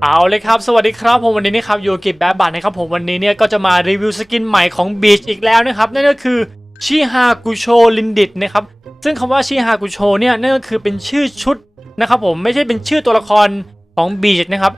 เอาเลยครับ สวัสดีครับผมวันนี้นะครับอยู่กับแบบบัตนะครับผมวันนี้เนี่ยก็จะมารีวิวสกินใหม่ของบีชอีกแล้วนะครับ นั่นก็คือชิฮากุโชลินดิตนะครับซึ่งคำว่าชิฮากุโชเนี่ยนั่นก็คือเป็นชื่อชุดนะครับผมไม่ใช่เป็นชื่อตัวละครของบีชนะครับ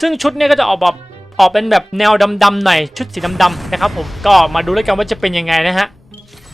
ซึ่งชุดเนี่ยก็จะออกแบบออกเป็นแบบแนวดำๆหน่อยชุดสีดำๆนะครับผมก็มาดูแล้วกันว่าจะเป็นยังไงนะฮะ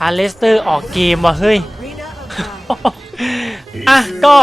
อาเลสเตอร์ออกเกมว่ะเฮ้ยอะก็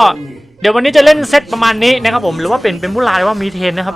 เดี๋ยววันนี้จะเล่นเซตประมาณนี้นะครับผมหรือว่าเป็นเป็นมุลาหรือว่ามีเทนนะครับ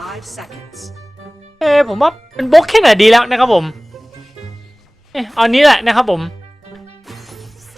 เออผมว่าเป็นบล็อกแค่ไหนดีแล้วนะครับผมเออเอานี้แหละนะครับผม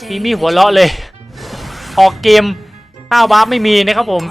มีมีหัวเราะเลย ออกเกมข้าวบาร์ไม่มีนะครับผม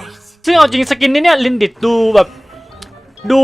ซึ่งเอาจริงสกินนี้เนี่ยลินดิดดูแบบ ดู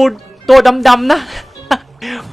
ตัวดำๆนะ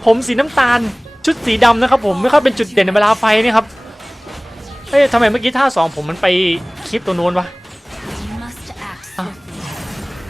ผมสีน้ำตาลชุดสีดำนะครับผมไม่ค่อยเป็นจุดเด่นในเวลาไฟนี่ครับเฮ้ยทำไมเมื่อกี้ท่าสองผมมันไปคลิปตัวนู้นวะ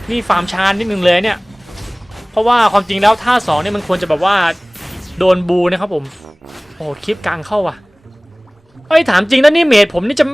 นี่ฟาร์มชานนิดนึงเลยเนี่ย เพราะว่าความจริงแล้วท่าสองเนี่ยมันควรจะแบบว่าโดนบูนะครับผม โอ้คลิปกลางเข้าว่ะเอ้ยถามจริงแล้วนี่เมดผมนี่จะ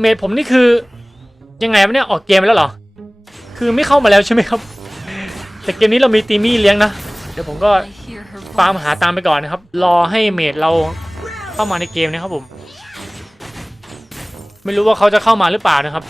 เมดผมนี่คือยังไงวะเนี่ยออกเกมไปแล้วเหรอ คือไม่เข้ามาแล้วใช่ไหมครับ แต่เกมนี้เรามีตีมี่เลี้ยงนะ เดี๋ยวผมก็ฟาร์มหาตามไปก่อนนะครับ รอให้เมดเราเข้ามาในเกมนะครับผม ไม่รู้ว่าเขาจะเข้ามาหรือเปล่านะครับ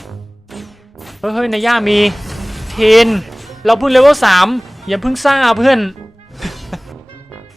เฮ้ยเฮ้ยในย่ามี เทนเราเพิ่งเลเวลสามอย่าเพิ่งซ่าเพื่อน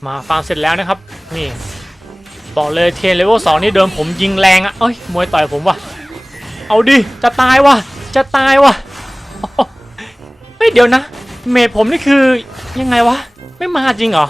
มาฟาร์มเสร็จแล้วนะครับ นี่ บอกเลยเทนเลเวลสองนี่เดิมผมยิงแรงอะเอ้ยมวยต่อยผมว่ะ เอาดิ จะตายว่ะ จะตายว่ะเฮ้ยเดี๋ยวนะ เมดผมนี่คือยังไงวะ ไม่มาจริงเหรอ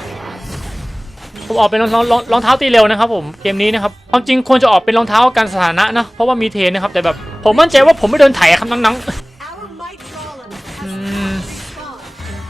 ผมออกเป็นรองรองรองเท้าตีเร็วนะครับผมเกมนี้นะครับความจริงควรจะออกเป็นรองเท้ากันสถานะนะเพราะว่ามีเทนนะครับแต่แบบผมมั่นใจว่าผมไม่เดินไถ่ครับนังๆ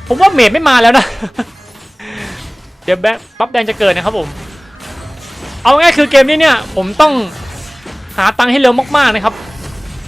ผมว่าเมดไม่มาแล้วนะ เดี๋ยวแบ๊บปั๊บแดงจะเกิดนะครับผม เอาง่ายคือเกมนี้เนี่ย ผมต้องหาตังค์ให้เร็วมากๆนะครับ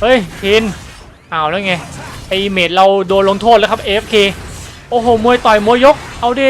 เฮ้ยเทนเอาแล้วไง ไอเมดเราโดนลงโทษแล้วครับ AFK โอ้โห มวยต่อยมวยยก เอาดิ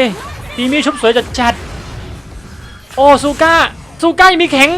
ทีมีชุบสวยจัดจัด โอ้ซูก้าซูก้ามีแข็ง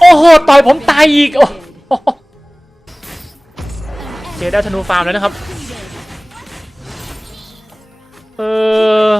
โอ้โห ต่อยผมตายอีก โอ้โหเจได้ธนูฟาร์มแล้วนะครับ เออ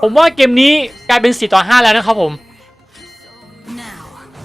ผมว่าเกมนี้กลายเป็น4ต่อ5แล้วนะครับผม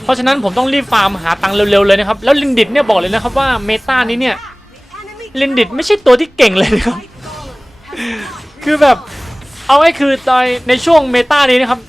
เพราะฉะนั้นผมต้องรีบฟาร์มหาตังค์เร็วๆเลยนะครับ แล้วลินดิดเนี่ยบอกเลยนะครับว่าเมตานี้เนี่ยลินดิดไม่ใช่ตัวที่เก่งเลยนะครับ คือแบบเอาไว้คือตอนในช่วงเมตานี้นะครับ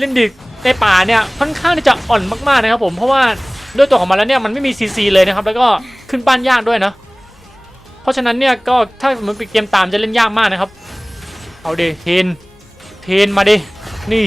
ลินดิดในป่าเนี่ยค่อนข้างที่จะอ่อนมากๆนะครับผมเพราะว่าด้วยตัวของมันแล้วเนี่ยมันไม่มีซีซีเลยนะครับ แล้วก็ขึ้นบ้านยากด้วยนะ เพราะฉะนั้นเนี่ยก็ถ้ามันเป็นเกมตามจะเล่นยากมากนะครับ เอาดิเทนเทนมาดินี่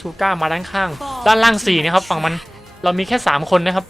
ทูก้ามาด้านข้าง ด้านล่างสี่นะครับฝั่งมันเรามีแค่สามคนนะครับ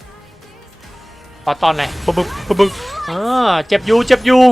ขอตอนไหนอยปึ๊บปึ๊บปึ๊บปึ๊บอ่าเจ็บอยู่เจ็บอยู่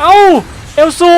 เอ้าเอลซู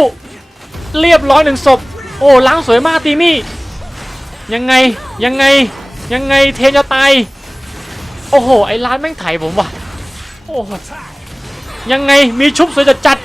เรียบร้อยหนึ่งศพโอ้ล้างสวยมากตีมี่ยังไงยังไงยังไงเทนจะตายโอ้โหไอ้ร้านแม่งไถผมว่ะ อ้โหยังไงมีชุบสวยจัดจัด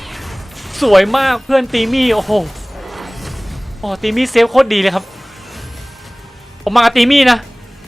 สวยมากเพื่อนตีมี่โอ้โหโอ้ตีมี่เซฟโคตรดีเลยครับ ผมมากับตีมี่นะ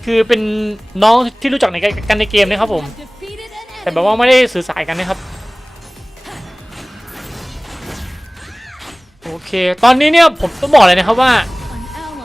คือเป็นน้องที่รู้จักในกันในเกมนะครับผม แต่แบบว่าไม่ได้สื่อสารกันนะครับโอเค ตอนนี้เนี่ยผมต้องบอกเลยนะครับว่า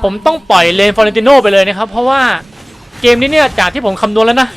ผมต้องปล่อยเลนฟอร์เรนติโนไปเลยนะครับ เพราะว่าเกมนี้เนี่ยจากที่ผมคำนวณแล้วนะ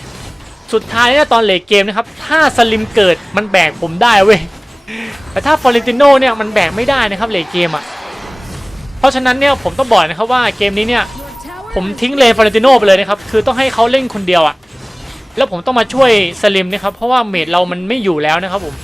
สุดท้ายเนี่ยตอนเลทเกมนะครับ ถ้าสลิมเกิดมันแบกผมได้เว้ย แต่ถ้าฟอร์เรนติโนเนี่ยมันแบกไม่ได้นะครับเลทเกมอะ เพราะฉะนั้นเนี่ยผมต้องบอกนะครับว่าเกมนี้เนี่ยผมทิ้งเลนฟอร์เรนติโนไปเลยนะครับ คือต้องให้เขาเล่นคนเดียวอะแล้วผมต้องมาช่วยสลิมนะครับ เพราะว่าเมดเรามันไม่อยู่แล้วนะครับผม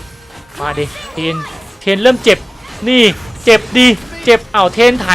มาดิเทน เทนเริ่มเจ็บ นี่ เจ็บดี เจ็บเอ้าเทนไถ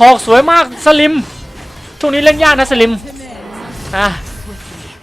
หอกสวยมากสลิม ช่วงนี้เล่นยากนะสลิม อะ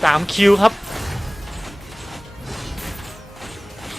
สามคิวครับ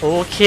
โอเค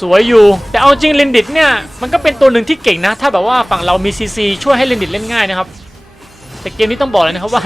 สวยอยู่ แต่เอาจริงลินดิตเนี่ย มันก็เป็นตัวหนึ่งที่เก่งนะ ถ้าแบบว่าฝั่งเรามีซีซีช่วยให้ลินดิตเล่นง่ายนะครับ แต่เกมนี้ต้องบอกเลยนะครับว่า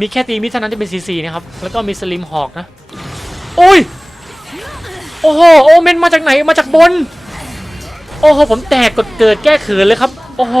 มีแค่ตีมิเท่านั้นที่เป็นซีซีนะครับ แล้วก็มีสลิมหอกนะ โอ้ย โอ้โห โอเมนมาจากไหน มาจากบน โอ้โห ผมแตกกดเกิดแก้เขินเลยครับ โอ้โห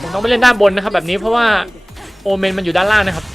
ผมต้องไปเล่นด้านบนนะครับแบบนี้เพราะว่า โอเมนมันอยู่ด้านล่างนะครับ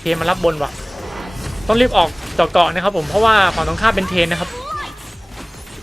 เคมันรับบนว่ะต้องรีบออกเจาะเกาะนะครับผมเพราะว่าฝั่งตรงข้ามเป็นเทนนะครับ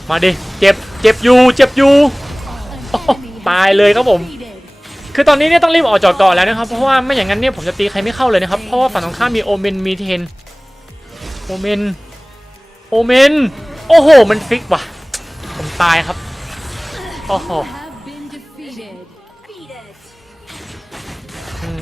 มาดิเจ็บเจ็บอยู่เจ็บอยู่ An enemy has ตายเลยครับผม defeated. คือตอนนี้เนี่ยต้องรีบออกเจาะเกาะแล้วนะครับ เพราะว่าไม่อย่างนั้นเนี่ยผมจะตีใครไม่เข้าเลยนะครับ เพราะว่าฝั่งตรงข้ามมีโอเมนมีเทนโอเมนโอเมนโอ้โห มันฟิกว่ะ ผมตายครับ โอ้โห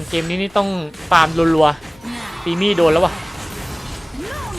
เกมนี้นี่ต้องฟาร์มรัวๆตีมี่โดนแล้วว่ะ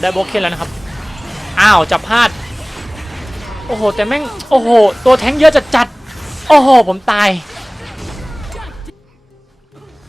ได้โบล็อกเคนแล้วนะครับ อ้าวจับพลาด โอ้โห แต่แม่ง โอ้โห ตัวแท้งเยอะจัดจัดๆโอ้โห ผมตาย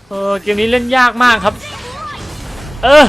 เออ เกมนี้เล่นยากมากครับ เออ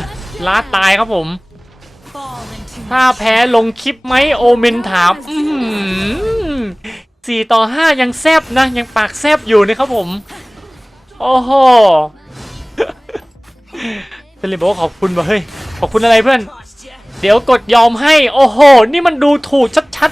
ล้าตายครับผม Fall into ถ้าแพ้ลงคลิปไหมโอเมนถามอืมสี่ต่อห้ายังแซบนะ ยังปากแซบอยู่นะครับผม โอ้โห เซเลนบอกว่าขอบคุณว่ะเฮ้ยขอบคุณอะไรเพื่อน เดี๋ยวกดยอมให้โอ้โห นี่มันดูถูกชัด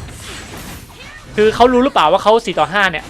ๆ คือเขารู้หรือเปล่าว่าเขา4ต่อ5เนี่ย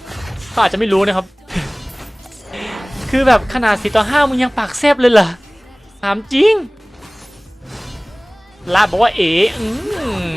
เขาอาจจะไม่รู้นะครับ คือแบบขนาด4ต่อ5มึงยังปากแซบเลยเหรอถามจริงลาบบอกว่าเอ๋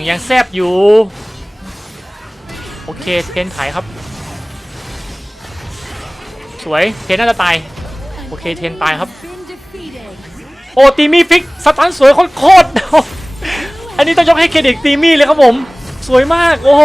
อยังแซบอยู่ โอเคเทนไถครับ สวยเทนน่าจะตาย โอเคเทนตายครับ โอ้ตีมี่ฟิกสตันสวยโคตรๆอันนี้ต้องยกให้เครดิตตีมี่เลยครับผม สวยมากโอ้โห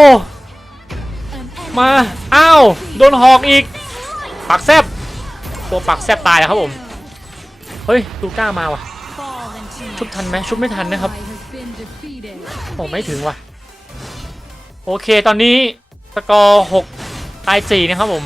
An enemy มาอ้าวโดนหอกอีกปากแซบตัวปากแซบตายแล้วครับผมเฮ้ยลูก้ามาว่ะชุบทันไหมชุบไม่ทันนะครับโอ้ไม่ถึงว่ะ โอเคตอนนี้สกอร์6ตาย4นะครับผม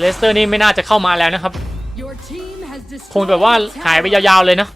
เลสเตอร์นี่ไม่น่าจะเข้ามาแล้วนะครับ Your team has คงแบบว่า destroyed a หายไป tower. ยาวๆเลยเนาะ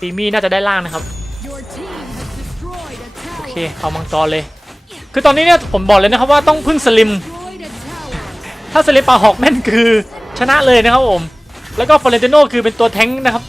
ตีมี่น่าจะได้ล่างนะครับ Your team has destroyed a โอเค tower. เอามังกรเลย คือตอนนี้เนี่ยผมบอกเลยนะครับว่าต้องพึ่งสลิม Destroyed a tower. ถ้าสลิมปาหอกแม่นคือชนะเลยนะครับผม แล้วก็ฟอเรนติโนคือเป็นตัวแท้งค์นะครับ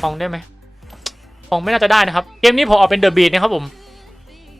ฟองได้ไหมฟองไม่น่าจะได้นะครับ เกมนี้ผมออกเป็นเดอะบีดนะครับผม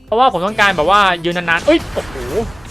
เพราะว่าผมต้องการแบบว่ายืนนานๆเอ้ย โอ้โห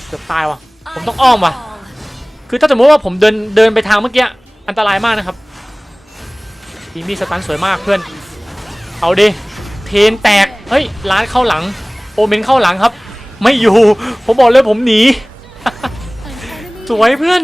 เกือบตายว่ะ ผมต้องอ้อมว่ะ คือถ้าสมมติว่าผมเดินเดินไปทางเมื่อกี้ อันตรายมากนะครับทีมีสตันสวยมากเพื่อน เอาดิ เทนแตก เฮ้ย ร้านเข้าหลัง โอเมนเข้าหลังครับ ไม่อยู่ ผมบอกเลยผมหนี สวยเพื่อน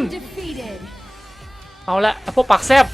เอาละพวกปักแซบ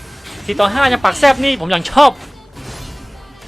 สี่ต่อห้ายังปักแซบนี่ผมอย่างชอบ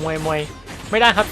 มวยมวยไม่ได้ครับ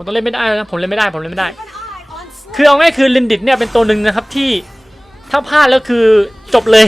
ผมต้องเล่นไม่ได้นะผมเล่นไม่ได้ผมเล่นไม่ได้ คือเอาง่ายคือลินดิตเนี่ยเป็นตัวหนึ่งนะครับที่ถ้าพลาดแล้วคือจบเลย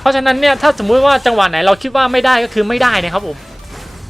เพราะฉะนั้นเนี่ยถ้าสมมุติว่าจังหวะไหนเราคิดว่าไม่ได้ก็คือไม่ได้นะครับผม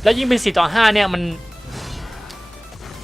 แล้วยิ่งเป็น 4 ต่อ 5 เนี่ยมัน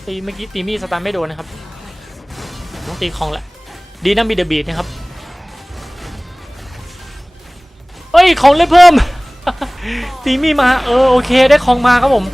ตีเมื่อกี้ตีมีสตาร์ไม่โดนนะครับต้องตีคองแหละดีนะมีเดอะบีดนะครับเอ้ยของเลยเพิ่มตีมีมาเออโอเคได้ของมาครับผม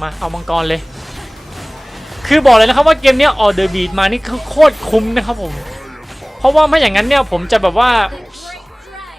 มาเอามังกรเลย คือบอกเลยนะครับว่าเกมนี้ออเดอร์บีดมานี่คือโคตรคุ้มนะครับผม เพราะว่าไม่อย่างนั้นเนี่ยผมจะแบบว่า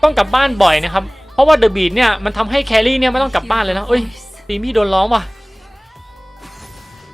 ต้องกลับบ้านบ่อยนะครับ เพราะว่าเดอะบีดเนี่ยมันทำให้แครี่เนี่ยไม่ต้องกลับบ้านเลยนะเอ้ยตีมี่โดนร้องว่ะ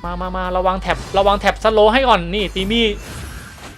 มามามาระวังแท็บระวังแท็บสโลให้ก่อนนี่ตีมี่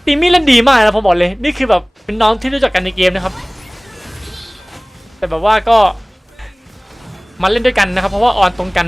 ตีมี่เล่นดีมากนะผมบอกเลย นี่คือแบบเป็นน้องที่รู้จักกันในเกมนะครับ แต่แบบว่าก็มาเล่นด้วยกันนะครับ เพราะว่าออนตรงกัน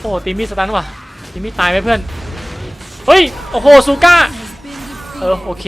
โอ้ตีมี่สตันว่ะตีมี่ตายไหมเพื่อน เฮ้ย โอ้โหซูก้า เออโอเค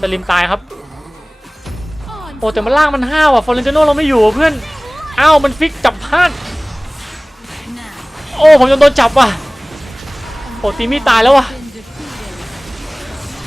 สลิมตายครับ โอ้แต่มันล่างมันห้าวอะฟอร์เรนติโนเราไม่อยู่เพื่อนอ้าวมันฟิกจับพลาดโอ้ผมจะโดนจับว่ะโอ้ตีมี่ตายแล้วว่ะ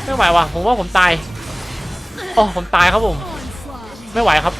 ไม่ไหวว่ะผมว่าผมตายโอ้ผมตายครับผมไม่ไหวครับ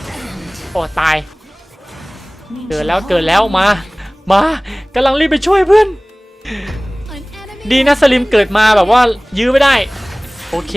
โอ้ตายเกิดแล้วเกิดแล้วมา มากำลังรีบไปช่วยเพื่อน ดีนะสลิมเกิดมาแบบว่ายื้อไม่ได้ โอเค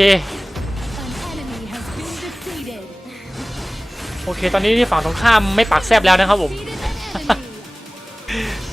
โอเค ตอนนี้ที่ฝั่งตรงข้ามไม่ปากแซบแล้วนะครับผม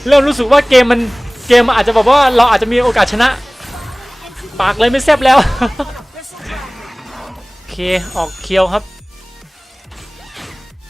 เริ่มรู้สึกว่าเกมมันเกมมันอาจจะแบบว่าเราอาจจะมีโอกาสชนะ ปากเลยไม่แซบแล้ว โอเค ออกเคียวครับ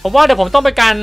ผมว่าเดี๋ยวผมต้องไปการ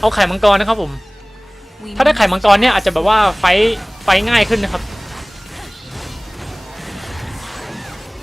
เอาไข่มังกรนะครับผม ถ้าได้ไข่มังกรเนี่ยอาจจะแบบว่าไฟไฟง่ายขึ้นนะครับ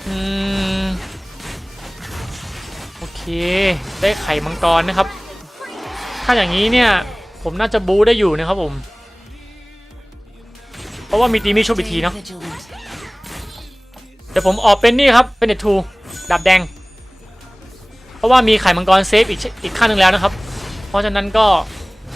อืมเค ได้ไข่มังกรนะครับ ถ้าอย่างนี้เนี่ยผมน่าจะบูได้อยู่นะครับผม เพราะว่ามีตีมีชุบอีกทีเนาะเดี๋ยวผมออกเป็นนี่ครับ เป็นเนทูดาบแดง เพราะว่ามีไข่มังกรเซฟอีกอีกขั้นหนึ่งแล้วนะครับ เพราะฉะนั้นก็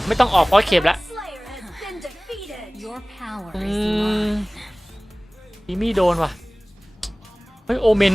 ไม่ต้องออกฟอสเคปแล้ว อื is ม mine. ตีมี่โดนว่ะ เฮ้ย โอเมน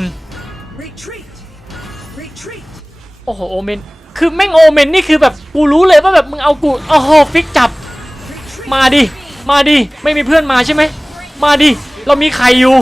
Retreat. Retreat. โอ้โห โอเมน คือแม่งโอเมนนี่คือแบบกูรู้เลยว่าแบบมึงเอากูโอ้โหฟิกจับ มาดิ มาดิ ไม่มีเพื่อนมาใช่ไหม มาดิ เรามีใครอยู่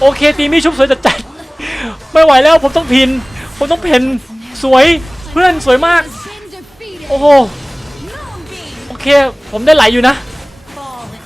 โอเค ตีมี่ชุบสวยจัดจัดไม่ไหวแล้วผมต้องพิน ผมต้องเพนสวย เพื่อนสวยมาก Been defeated. โอ้โห Moonbeam. โอเค ผมได้ไหลอยู่นะ Fall.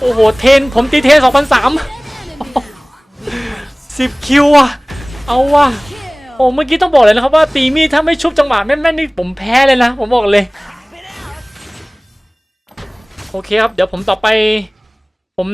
โอ้โห เทน ผมตีเทน2003 An enemy. 10 คิวอะเอาว่ะโอ้เมื่อกี้ต้องบอกเลยนะครับว่าตีมี่ถ้าไม่ชุบจังหวะแม่นๆนี่ผมแพ้เลยนะ ผมบอกเลย โอเคครับ เดี๋ยวผมต่อไป ผม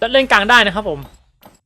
จะเล่นกลางได้นะครับผม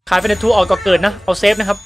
ขายเป็นในทูออกก็เกิดนะ เอาเซฟนะครับ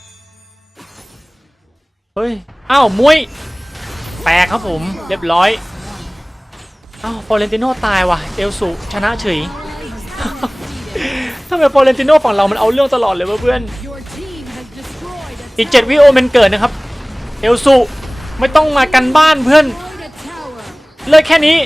เฮ้ย อ้าวมวยแปลกครับผม เรียบร้อย อ้าวฟอเรนติโนตายว่ะ เอลสุชนะเฉยทำไมฟอเรนติโนฝั่งเรา มันเอาเรื่องตลอดเลยเพื่อน Your team has destroyed a อีก7วิโอเมนเกิดนะครับ เอลสุไม่ต้องมากันบ้านเพื่อน เลยแค่นี้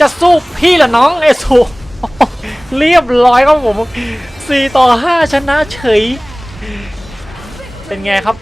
จะสู้พี่เหรอน้องเอลสุเรียบร้อยครับผม4ต่อ5ชนะเฉย เป็นไงครับ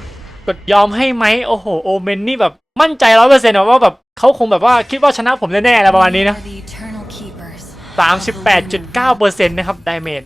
กดยอมให้ไหมโอ้โห โอเมนนี่แบบ มั่นใจร้อยเปอร์เซ็นต์ว่าแบบเขาคงแบบว่าคิดว่าชนะผมแน่ๆอะไรประมาณนี้นะ Are the eternal keepers. 38.9%นะครับดาเมจ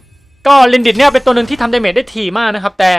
ก็ลินดิตเนี่ยเป็นตัวหนึ่งที่ทำดาเมจได้ถี่มากนะครับ แต่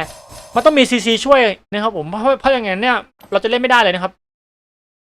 มันต้องมีซีซีช่วยนะครับผมเพราะเพราะอย่างนั้นเนี่ย เราจะเล่นไม่ได้เลยนะครับ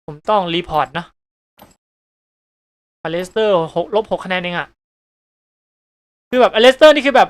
ผมต้องรีพอร์ตนะอเลสเตอร์หกลบหกคะแนนเองอะคือแบบอเลสเตอร์นี่คือแบบ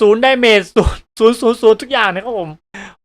ศูนย์ดาเมจศูนย์ศูนย์ศูนย์ศูนย์ทุกอย่างนะครับผม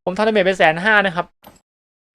ผมทำดาเมจไปแสนห้านะครับ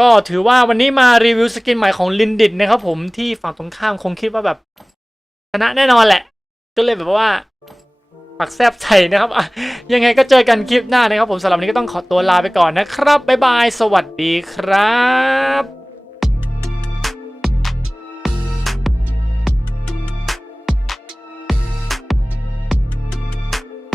ก็ถือว่าวันนี้มารีวิวสกินใหม่ของลินดิตนะครับผมที่ฝั่งตรงข้ามคงคิดว่าแบบชนะแน่นอนแหละ ก็เลยแบบว่าปักแซบใส่นะครับยังไงก็เจอกันคลิปหน้านะครับผมสำหรับวันนี้ก็ต้องขอตัวลาไปก่อนนะครับ บ๊ายบาย สวัสดีครับ